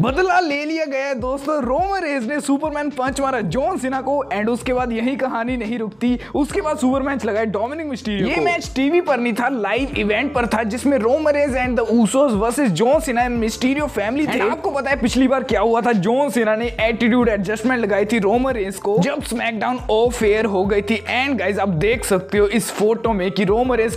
बदला ले लिया गया है दोस्तों। रोमर रेज ने सुपरमैन पंच मारा। जॉन सिना को एंड उसके बाद यही कहानी नहीं रुकती। उसके बाद सुपर मैच लगाए डोमिनिक मिस्टीरियो ये मैच टीवी पर नहीं था लाइव इवेंट पर था जिसमें Roman Reigns and the Usos versus John Cena and Mysterio family थे। आपको पता है पिछली बार क्या हुआ था? जॉन सिन्हा ने एटीट्यूड एडजस्टमेंट लगाई थी रोमर रेज को। जब स्मैकडाउन ऑफ़ एयर हो गई थी एंड गाइज़ आप देख सकते हो इस फ़ोटो में कि रोमर रेज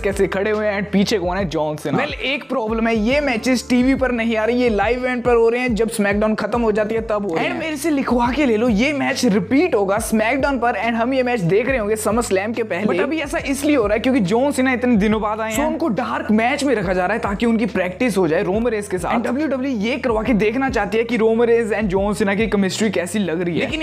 कैसे खड़े हुए हैं एंड पीछे कौन है जॉन सिना वेल एक प्रॉब्लम है ये मैचेस टीवी पर नहीं आ रही ये लाइव इवेंट पर हो रहे हैं। जब स्मैकडाउन खत्म हो जाती है तब हो एंड मेरे से लिखवा के ले लो ये मैच रिपीट होगा स्मैकडाउन पर एंड हम ये मैच देख रहे होंगे समर स्लैम के पहले। बट अभी ऐसा इसलिए हो रहा है क्योंकि जोन सिना इतने दिनों बाद आए हैं। उनको डार्क मैच में रखा जा रहा है ताकि उनकी प्रैक्टिस हो जाए रोमरेज के साथ। डब्ल्यू डब्ल्यू ये करवा के देखना चाहती है कि रोमरेज एंड जोन सिना की केमिस्ट्री कैसी लग रही है। लेकिन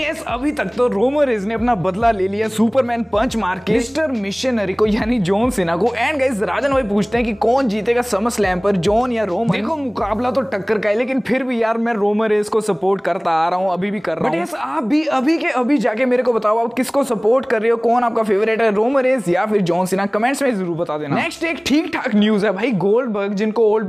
यस अभी तक तो रोमरेज ने अपना बदला ले लिया सुपरमैन पंच मार के। मिस्टर मिशनरी को यानी जोन सिना को। एंड गाइस राजन भाई पूछते हैं कि कौन जीतेगा समर स्लैम पर जोन या रोमन देखो मुकाबला तो टक्कर का है लेकिन फिर भी यार मैं रोमरेज को सपोर्ट करता आ रहा हूँ अभी भी कर रहा हूँ। आप भी अभी के अभी जाके मेरे को बताओ आप किसको सपोर्ट कर रहे हो कौन आपका फेवरेट है रोमरेज या फिर जॉन सिना कमेंट्स में ज़रूर बता देना। नेक्स्ट एक ठीक ठाक न्यूज़ है भाई गोल्ड बर्ग जिनको ओल्ड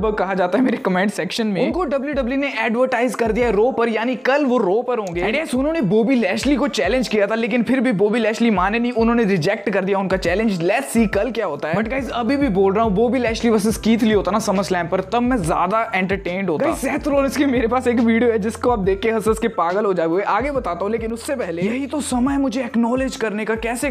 बर्ग कहा जाता है मेरे कमेंट सेक्शन में। उनको डब्ल्यू डब्ल्यू ने एडवर्टाइज कर दिया रो पर यानी कल वो रो पर होंगे। उन्होंने बोबी लैशली को चैलेंज किया था लेकिन फिर भी बोबी लैशली माने नहीं उन्होंने रिजेक्ट कर दिया उनका चैलेंज लेट्स सी कल क्या होता है। बट गाइस अभी भी बोल रहा हूँ Bobby Lashley versus Keith Lee होता ना समर स्लैम पर तब मैं ज़्यादा एंटरटेन्ड होता। सेथ रोलिंस की मेरे पास एक वीडियो है जिसको आप देख के हंस हंस के पागल हो जाओगे। आगे बताता हूँ लेकिन उससे पहले यही तो समय मुझे एक्नोलेज करने का। कैसे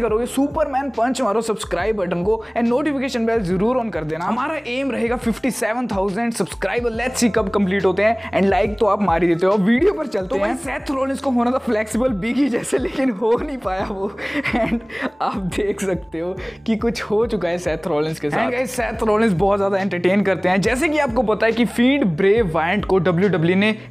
करोगे? सुपरमैन पंच मारो सब्सक्राइब बटन को एंड नोटिफिकेशन बेल ज़रूर ऑन कर देना। हमारा एम रहेगा 57,000 सब्सक्राइबर लेट्स सी कब कंप्लीट होते हैं एंड लाइक तो आप मार ही देते हो। वीडियो पर चलते तो हैं। सेथ रोलिंस को होना था फ्लेक्सिबल बिगी जैसे लेकिन हो नहीं पाया वो। एंड आप देख सकते हो कि कुछ हो चुका है सेथ रोलिंस के साथ। सेथ रोलिंस बहुत ज़्यादा एंटरटेन करते हैं। जैसे कि आपको पता है कि फ़ीड ब्रेव वाइंट को डब्ल्यू ने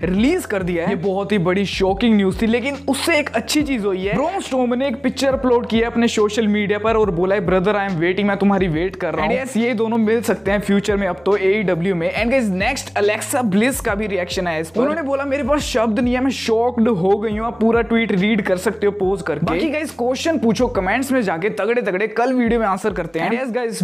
रिलीज़ कर दिया है। ये बहुत ही बड़ी शॉकिंग न्यूज़ थी लेकिन उससे एक अच्छी चीज़ हुई है। ब्रोन स्टोम ने एक पिक्चर अपलोड किया अपने सोशल मीडिया पर और बोला है ब्रदर आई एम वेटिंग मैं तुम्हारी वेट कर रहा हूँ। यस ये दोनों मिल सकते हैं फ्यूचर में अब तो एडब्ल्यू में। And guys next Alexa Bliss का भी रिएक्शन है इस पर। उन्होंने बोला मेरे पास शब्द नहीं है मैं शॉक्ड हो गई हूँ। आप पूरा ट्वीट रीड कर सकते हो पोज करके। बाकी गाइस क्वेश्चन पूछो कमेंट्स में जाके तगड़े तगड़े कल वीडियो में आंसर करते हैं। Yes guys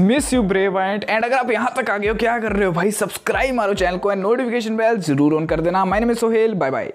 miss you brave and अगर आप यहाँ तक आ गए हो क्या कर रहे हो भाई? सब्सक्राइब मारो चैनल को। एंड नोटिफिकेशन बेल ज़रूर ऑन कर देना। My is Sohail bye bye